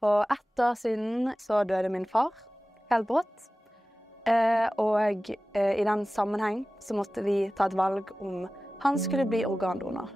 For ett år siden så døde min far helt brått. Eh, og eh, i den sammenheng så måtte vi ta et valg om han skulle bli organdonor.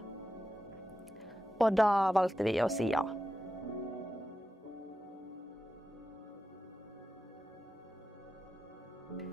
Og da valgte vi å si ja.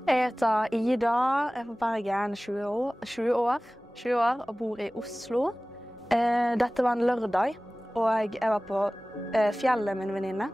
Jeg heter Ida, er fra Bergen, 20 år, 20 år, 20 år og bor i Oslo. Eh, dette var en lørdag, og jeg var på eh, fjellet med en venninne.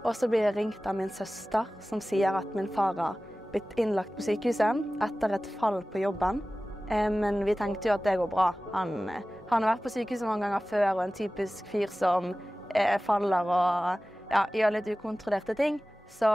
Og så blir jeg ringt av min søster, som sier at min far har blitt innlagt på sykehuset etter et fall på jobben. Eh, men vi tenkte jo at det går bra. Han, han har vært på sykehuset mange ganger før og en typisk fyr som eh, faller og ja, gjør litt ukontrollerte ting. Så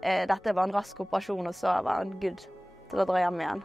eh, dette var en rask operasjon, og så var han good til å dra hjem igjen.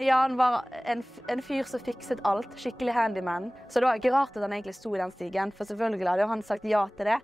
Ja, han var en, en, fyr som fikset alt. Skikkelig handyman. Så det var ikke rart at han egentlig sto i den stigen, for selvfølgelig hadde han sagt ja til det.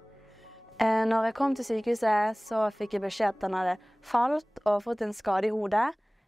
Eh, når jeg kom til sykehuset, så fikk jeg beskjed at han hadde falt og fått en skade i hodet.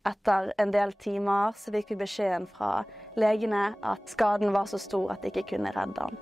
Etter en del timer så fikk vi beskjeden fra legene at skaden var så stor at de ikke kunne redde han.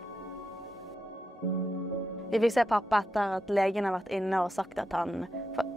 Vi fikk se pappa etter at legen har vært inne og sagt at han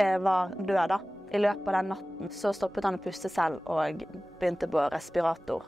eh, var død. da. I løpet av den natten så stoppet han å puste selv og begynte på respirator.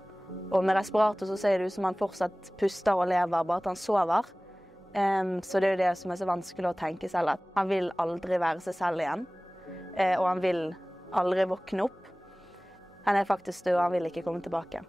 Og med respirator så ser det ut som han fortsatt puster og lever, bare at han sover. Um, så det er jo det som er så vanskelig å tenke selv, at han vil aldri være seg selv igjen. Uh, og han vil aldri våkne opp. Han er faktisk død, og han vil ikke komme tilbake.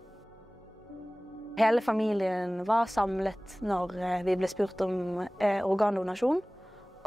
Hele familien var samlet når eh, vi ble spurt om uh, organdonasjon.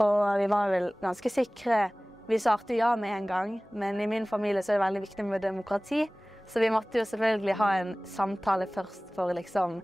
Og vi var vel ganske sikre vi svarte ja med en gang, men i min familie så er det veldig viktig med demokrati. Så vi måtte jo selvfølgelig ha en samtale først for å liksom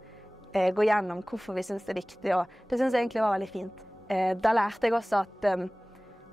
eh, gå gjennom hvorfor vi syns det er viktig, og det syns jeg egentlig var veldig fint. Eh, da lærte jeg også at eh,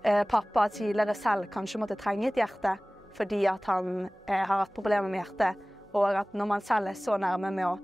eh pappa tidligere selv kanskje måtte trenge et hjerte fordi at han eh, har hatt problemer med hjertet, og at når man selv er så nærme med å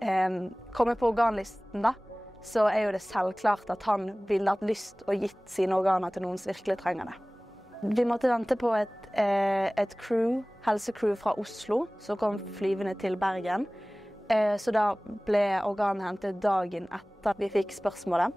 eh, komme på organlisten, da, så er jo det selvklart at han ville hatt lyst og gitt sine organer til noen som virkelig trenger det. Vi måtte vente på et, eh, et crew, helsecrew fra Oslo som kom flyvende til Bergen. Eh, så da ble organet hentet dagen etter at vi fikk spørsmålet.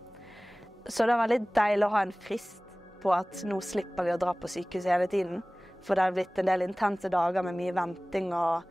Så det var veldig deilig å ha en frist på at nå slipper vi å dra på sykehuset hele tiden. For det har blitt en del intense dager med mye venting og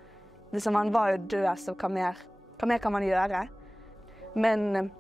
liksom, Man var jo død, så hva mer, hva mer kan man gjøre? Men eh,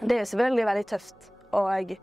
det er jo selvfølgelig veldig tøft. Og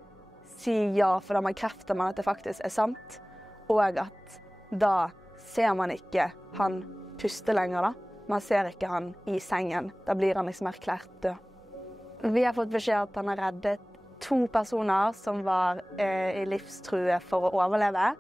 si ja, for da bekrefter man at det faktisk er sant. Og at da ser man ikke han puste lenger, da. Man ser ikke han i sengen. Da blir han liksom erklært død. Vi har fått beskjed at han har reddet to personer som var eh, i livstrue for å overleve,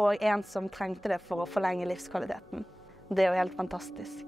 og en som trengte det for å forlenge livskvaliteten. Det er jo helt fantastisk.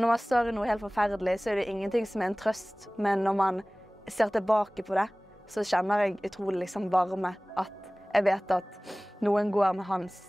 Når man står i noe helt forferdelig, så er det ingenting som er en trøst, men når man ser tilbake på det, så kjenner jeg utrolig liksom varme. At jeg vet at noen går med hans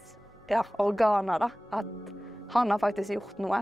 ja, organer. da. At han har faktisk gjort noe.